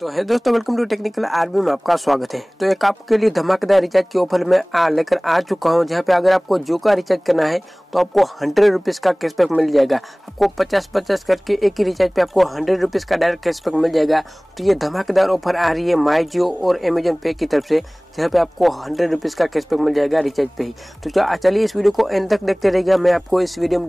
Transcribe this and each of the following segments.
तो है दोस्तों वेलकम टू टेक्निकल आरबी में आपका स्वागत है। तो एक आपके लिए धमाकेदार रिचार्ज के ऑफ़र में आ लेकर आ चुका हूँ, जहाँ पे अगर आपको जो का रिचार्ज करना है तो आपको हंड्रेड रुपीज़ का कैशबैक मिल जाएगा। आपको पचास पचास करके एक ही रिचार्ज पे आपको हंड्रेड रुपीज़ का डायरेक्ट कैशबैक मिल जाएगा। तो ये धमाकेदार ऑफ़र आ रही है माई जियो और अमेजोन पे की तरफ़ से। जहाँ पे आपको हंड्रेड रुपीज़ का कैशबैक मिल जाएगा रिचार्ज पे ही। तो चलिए इस वीडियो को एंड तक देखते रहिएगा। मैं आपको इस वीडियो में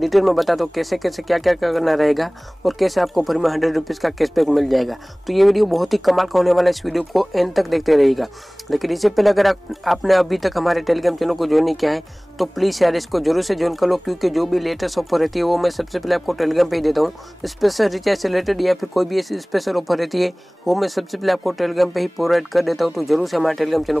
डिटेल में बताता हूँ कैसे कैसे क्या क्या करना रहेगा और कैसे आपको फिर में हंड्रेड रुपीज़ का कैशबैक मिल जाएगा। तो ये वीडियो बहुत ही कमाल का होने वाला है। इस वीडियो को एंड तक देखते रहेगा लेकिन इससे पहले अगर आप, आपने अभी तक हमारे टेलीग्राम चैनल को ज्वाइन नहीं किया है तो प्लीज़ यार, इसको ज़रूर से ज्वाइन कर लो, क्योंकि जो भी लेटेस्ट ऑफ़र रहती है, वो मैं सबसे पहले आपको टेलीग्राम पे ही देता हूँ। स्पेशल रिचार्ज से रिलेटेड या फिर कोई भी ऐसी स्पेशल ऑफ़र रहती है, वो मैं सबसे पहले आपको टेलीग्राम पे ही प्रोवाइड कर देता हूँ तो ज़रूर से हमारे टेलीग्राम चैनल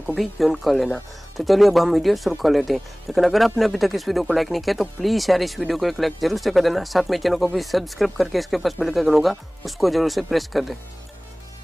को भी ज्वाइन कर लेना। तो चलिए, अब हम वीडियो शुरू कर लेते हैं। लेकिन अगर आपने अभी तक इस वीडियो को लाइक नहीं किया तो प्लीज़ यार, इस वीडियो को एक लाइक ज़रूर से कर देना। साथ में चैनल को भी सब्सक्राइब करके इसके पास बेल होगा, उसको ज़रूर से प्रेस कर दें।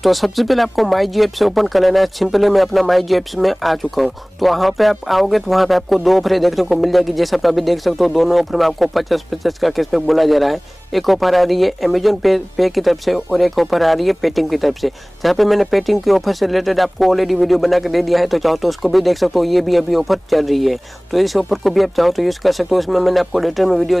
तो सबसे पहले आपको माई जी एप से ओपन कर लेना है। सिंपली मैं अपना माई जी एप्स में आ चुका हूँ। तो वहाँ पे आप आओगे तो वहाँ पे आपको दो ऑफ़र देखने को मिल जाएगी। जैसे आप अभी देख सकते हो, दोनों ऑफ़र में आपको पचास पचास का कैशबैक बोला जा रहा है। एक ऑफ़र आ रही है अमेजोन पे पे की तरफ़ से और एक ऑफ़र आ रही है पेटीएम की तरफ़ से। जहाँ पे मैंने पेटीएम के ऑफ़र से रिलेटेड आपको ऑलरेडी वीडियो बना के दे दिया है। तो चाहो तो उसको भी देख सकते हो, ये भी अभी ऑफ़र चल रही है। तो इस ऑफ़र को भी आप चाहो तो यूज़ कर सकते हो। उसमें मैंने आपको डिटेल में वीडियो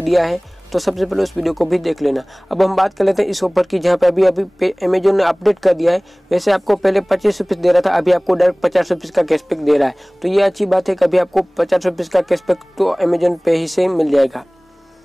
दिया है। तो सबसे पहले उस वीडियो को भी देख लेना। अब हम बात कर लेते हैं इस ऑफ़र की, जहाँ पे अभी अभी अमेजोन ने अपडेट कर दिया है। वैसे आपको पहले पच्चीस रुपीज़ दे रहा था, अभी आपको डायरेक्ट पचास रुपीज़ का कैशबैक दे रहा है। तो ये अच्छी बात है कि अभी आपको पचास रुपीज़ का कैशबैक तो अमेजोन पे ही से मिल जाएगा।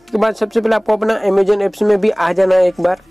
उसके बाद सबसे पहले आपको अपना अमेजोन एप्स में भी आ जाना है एक बार।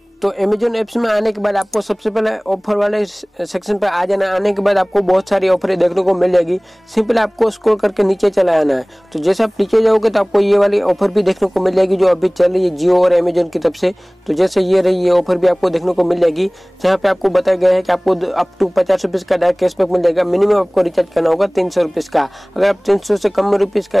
तो अमेजोन ऐप्स में आने के बाद आपको सबसे पहले ऑफ़र वाले सेक्शन पर आ जाना आने के बाद आपको बहुत सारी ऑफरें देखने को मिल जाएगी। सिंपल आपको स्क्रॉल करके नीचे चला आना है। तो जैसे आप नीचे जाओगे तो आपको ये वाली ऑफ़र भी देखने को मिल जाएगी जो अभी चल रही है जियो और अमेजोन की तरफ़ से। तो जैसे ये रही, ये ऑफ़र भी आपको देखने को मिल जाएगी। जहाँ पे आपको बताया गया है कि आपको अप टू पचास रुपीज़ का डायरेक्ट कैशबैक मिल जाएगा। मिनिमम आपको रिचार्ज करना होगा तीन सौ रुपीज़ का। अगर आप तीन सौ से कम रुपीज़ का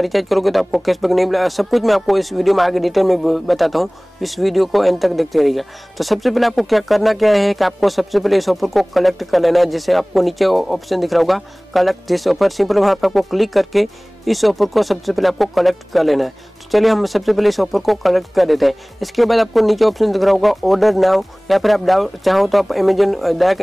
रिचार्ज करोगे तो आपको कैशबैक नहीं मिलेगा। सब कुछ मैं आपको इस वीडियो में आगे डिटेल में बताता हूँ। इस वीडियो को एंड तक देखते रहिएगा। तो सबसे पहले आपको क्या करना क्या है कि आपको सबसे पहले इस ऑफ़र को कलेक्ट कर लेना है, जैसे आपको नीचे ऑप्शन दिख रहा होगा कलेक्ट दिस ऑफ़र सिंपल वहाँ पर आपको क्लिक करके इस ऑफ़र को सबसे पहले आपको कलेक्ट कर लेना है। तो चलिए हम सबसे पहले इस ऑफ़र को कलेक्ट कर देते हैं। इसके बाद आपको नीचे ऑप्शन दिख रहा होगा ऑर्डर नाउ या फिर आप चाहो तो आप अमेजन डायरेक्ट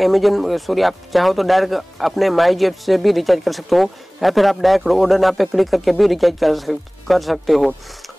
अमेजन सॉरी आप चाहो तो डायरेक्ट अपने माई जेप से भी रिचार्ज कर सकते हो। या फिर आप डायरेक्ट ऑर्डर नाउ पे क्लिक करके भी रिचार्ज कर सकते हो।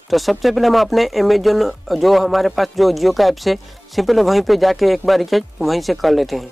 तो सबसे पहले हम अपने अमेजोन जो हमारे पास जो जियो का ऐप से सिंपल वहीं पे जाके एक बार रिचार्ज वहीं से कर लेते हैं।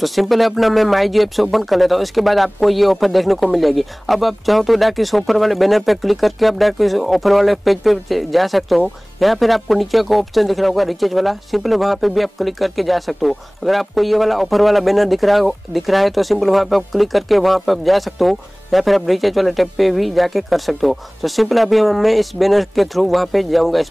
तो सिंपल अपना मैं माई जी ऐप से ओपन कर लेता हूँ। इसके बाद आपको ये ऑफ़र देखने को मिल जाएगी। अब आप चाहो तो डायरेक्ट इस ऑफ़र वाले बैनर पर क्लिक करके आप डायरेक्ट इस ऑफ़र वाले पेज पे जा सकते हो। या फिर आपको नीचे का ऑप्शन दिख रहा होगा रिचार्ज वाला। सिंपल वहाँ पे भी आप क्लिक करके जा सकते हो। अगर आपको ये वाला ऑफ़र वाला बैनर दिख रहा दिख रहा है तो सिंपल वहाँ पे आप क्लिक करके वहाँ पे आप जा सकते हो। या फिर आप रिचार्ज वाले टैब पे भी जाके कर सकते हो। तो सिंपल अभी हम मैं इस बैनर के थ्रू वहाँ पे जाऊँगा इस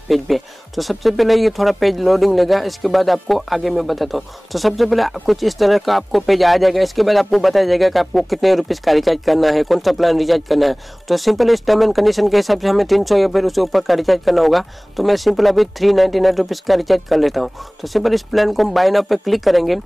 पेज पे। तो सबसे पहले ये थोड़ा पेज लोडिंग लेगा, इसके बाद आपको आगे मैं बताता हूँ। तो सबसे पहले कुछ इस तरह का आपको पेज आ जाएगा। इसके बाद आपको बताया जाएगा कि आपको कितने रुपीज़ का रिचार्ज करना है, कौन सा प्लान रिचार्ज करना है। तो सिंपल इस टर्म एंड कंडीशन के हिसाब से हमें तीन या फिर उससे ऊपर का रिचार्ज करना होगा। तो मैं सिंपल अभी थ्री नाइन्टी का रिचार्ज कर लेता हूँ। तो सिंपल इस प्लान को हम बाय नाउ पे क्लिक करेंगे।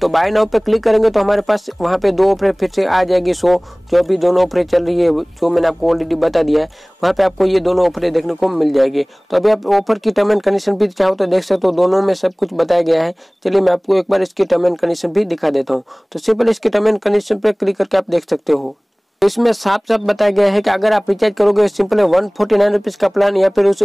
तो बाय नाउ पे क्लिक करेंगे तो हमारे पास वहाँ पे दो ऑफ़र फिर से आ जाएगी सो। जो अभी दोनों ऑफरें चल रही है, जो मैंने आपको ऑलरेडी बता दिया है, वहाँ पे आपको ये दोनों ऑफरें देखने को मिल जाएगी। तो अभी आप ऑफ़र की टर्म एंड कंडीशन भी चाहो तो देख सकते हो, दोनों में सब कुछ बताया गया है। चलिए मैं आपको एक बार इसकी टर्म एंड कंडीशन भी दिखा देता हूँ। तो सिंपल इसकी टर्म एंड कंडीशन पर क्लिक करके आप देख सकते हो। इसमें साफ़ साफ़ बताया गया है कि अगर आप रिचार्ज करोगे simple one forty nine rupees का प्लान या फिर उससे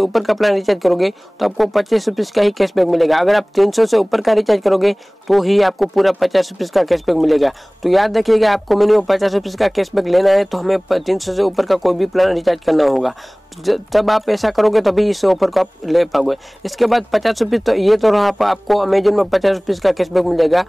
ऊपर का प्लान रिचार्ज करोगे तो आपको पच्चीस रुपीज़ का ही कैशबैक मिलेगा। अगर आप तीन सौ से ऊपर का रिचार्ज करोगे तो ही आपको पूरा पचास रुपीज़ का कैशबैक मिलेगा। तो याद रखिएगा, आपको मिनिमम पचास रुपीज़ का कैशबैक लेना है तो हमें तीन सौ से ऊपर का कोई भी प्लान रिचार्ज करना होगा। जब आप ऐसा करोगे, तभी इस ऑफ़र को आप ले पाओगे। इसके बाद पचास रुपीज़ तो ये तो रहा, आपको अमेजन में पचास रुपीज़ का कैशबैक मिलेगा।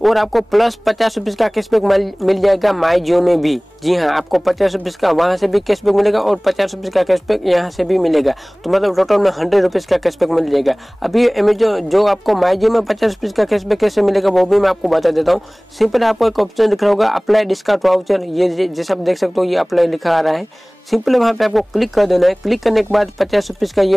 और आपको प्लस पचास रुपीज़ का कैशबैक मिल जाएगा माई जियो में भी। जी हाँ आपको पचास रुपीज़ का वहाँ से भी कैशबैक मिलेगा और पचास रुपीज़ का कैशबैक यहाँ से भी मिलेगा। तो मतलब टोटल में हंड्रेड रुपीज़ का कैशबैक मिल जाएगा। अभी अमेजोन जो आपको माई जियो में पचास रुपीज़ का कैशबैक कैसे मिलेगा, वो भी मैं आपको बता देता हूँ। सिंपल आपको एक ऑप्शन दिख रहा होगा अप्लाई डिस्काउंट वाउचर ये जैसे आप देख सकते हो, ये अप्लाई लिखा आ रहा है। सिंपल वहाँ पे आपको क्लिक कर देना है। क्लिक करने के बाद पचास रुपीज़ का ये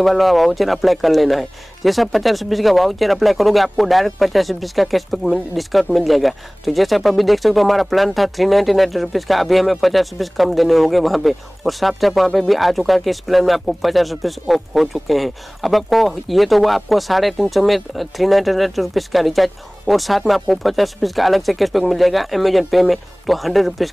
वाला वाउचर अप्लाई कर लेना है। जैसा पचास रुपीज़ का वाउचर अप्लाई करोगे, आपको डायरेक्ट पचास रुपीज़ का कैशबैक डिस्काउंट मिल जाएगा। तो जैसे आप अभी देख सकते हो, हमारा प्लान था थ्री नाइन्टी नाइन रुपीज़ का, अभी हमें हमें पचास रुपीस कम देने होंगे वहाँ पे। और साफ़ साफ़ वहाँ पे भी आ चुका है कि इस प्लान में आपको पचास रुपीस ऑफ़ हो चुके हैं। अब आपको, ये तो वो आपको साढ़े तीन सौ में थ्री हंड्रेड रुपीज़ का रिचार्ज और साथ में आपको पचास रुपीज़ का अलग से कैशबैक मिल जाएगा अमेजन पे में तो हंड्रेड रुपीज़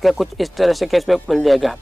का कुछ इस तरह से कैशबैक मिल जाएगा।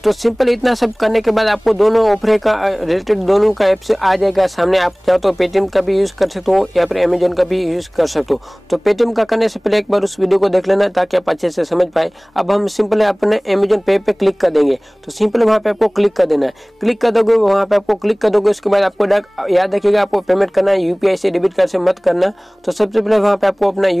तो सिंपल इतना सब करने के बाद आपको दोनों ऑफ़र का रिलेटेड दोनों का ऐप से आ जाएगा। सामने आप चाहो तो पेटीएम का भी यूज़ कर सकते हो या फिर अमेजोन का भी यूज़ कर सकते हो। तो पेटीएम का करने से पहले एक बार उस वीडियो को देख लेना ताकि आप अच्छे से समझ पाए। अब हम सिंपल अपने अमेजोन पे पे क्लिक कर देंगे। तो सिंपल वहाँ पे आपको क्लिक कर देना है। क्लिक कर दोगे, वहाँ पे आपको क्लिक कर दोगे, उसके बाद आपको याद रखिएगा, आपको पेमेंट करना है। यूपीआई से डेबिट कार्ड से मत करना। तो सबसे पहले वहाँ पे आपको अपना यू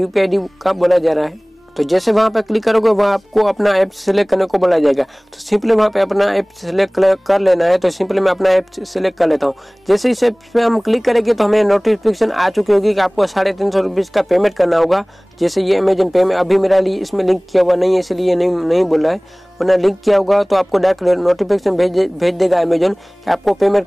यूपीआई का बोला जा रहा है। तो जैसे वहाँ पर क्लिक करोगे, वहाँ आपको अपना ऐप सिलेक्ट करने को बोला जाएगा। तो सिंपली वहाँ पे अपना ऐप सिलेक्ट कर लेना है तो सिंपली मैं अपना ऐप सिलेक्ट कर लेता हूँ। जैसे इस ऐप पे हम क्लिक करेंगे तो हमें नोटिफिकेशन आ चुकी होगी कि आपको साढ़े तीन सौ रुपीज़ का पेमेंट करना होगा। जैसे ये अमेजन पे में अभी मेरा लिए इसमें लिंक किया हुआ नहीं है, इसलिए नहीं नहीं बोला है। वरना लिंक किया होगा तो आपको डायरेक्ट नोटिफिकेशन भेज भेज देगा अमेजन कि आपको पेमेंट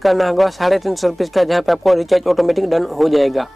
करना होगा साढ़े तीन सौ रुपीज़ का, जहाँ पे आपको रिचार्ज ऑटोमेटिक डन हो जाएगा।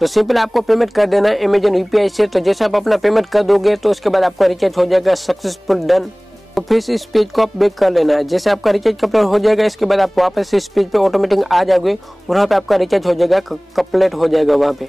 तो सिंपल आपको पेमेंट कर देना है अमेजन यूपीआई से। तो जैसे आप अपना पेमेंट कर दोगे तो उसके बाद आपका रिचार्ज हो जाएगा सक्सेसफुल डन तो फिर इस पेज को आप बेक कर लेना है। जैसे आपका रिचार्ज कंप्लीट हो जाएगा, इसके बाद आप वापस इस पेज पे ऑटोमेटिक आ जाओगे, वहाँ पे आपका रिचार्ज हो जाएगा कंप्लीट हो जाएगा वहाँ पे।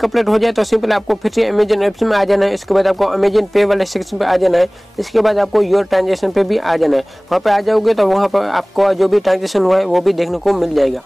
कंप्लीट हो जाए तो सिंपल आपको फिर से अमेजन एप्स में आ जाना है। इसके बाद आपको अमेजन पे वाले सेक्शन पे आ जाना है। इसके बाद आपको योर ट्रांजेक्शन पे भी आ जाना है। वहाँ पे आ जाओगे तो वहाँ पर आपको जो भी ट्रांजेक्शन हुआ है, वो भी देखने को मिल जाएगा।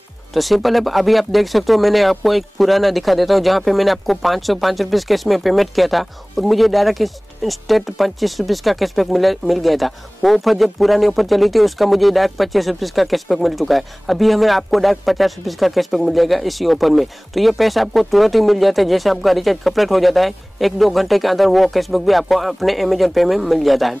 तो सिंपल है, अभी आप देख सकते हो, मैंने आपको एक पुराना दिखा देता हूँ, जहाँ पे मैंने आपको पाँच सौ, पाँच रुपीज़ कैश में पेमेंट किया था, और मुझे डायरेक्ट स्टेट पच्चीस रुपीज़ का कैशबैक मिल मिल गया था। वो ऑफ़र जब पुरानी ऑफ़र चली थी, उसका मुझे डायरेक्ट पच्चीस रुपीज़ का कैशबैक मिल चुका है। अभी हमें आपको डायरेक्ट पचास रुपीज़ का कैशबैक मिल जाएगा इसी ऑफ़र में। तो ये पैसा आपको तुरंत ही मिल जाता है, जैसे आपका रिचार्ज कंप्लीट हो जाता है, एक दो घंटे के अंदर वो कैशबैक भी आपको अपने अमेजन पे में मिल जाता है।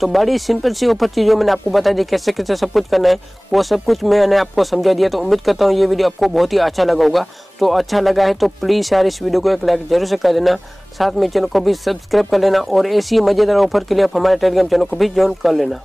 तो बड़ी सिंपल सी ऑफ़र चीज़ों मैंने आपको बता दी कैसे कैसे सब कुछ करना है, वो सब कुछ मैंने आपको समझा दिया। तो उम्मीद करता हूँ ये वीडियो आपको बहुत ही अच्छा लगा होगा। तो अच्छा लगा है तो प्लीज़ यार इस वीडियो को एक लाइक ज़रूर से कर देना। साथ में चैनल को भी सब्सक्राइब कर लेना और ऐसी मज़ेदार ऑफ़र के लिए आप हमारे टेलीग्राम चैनल को भी ज्वाइन कर लेना।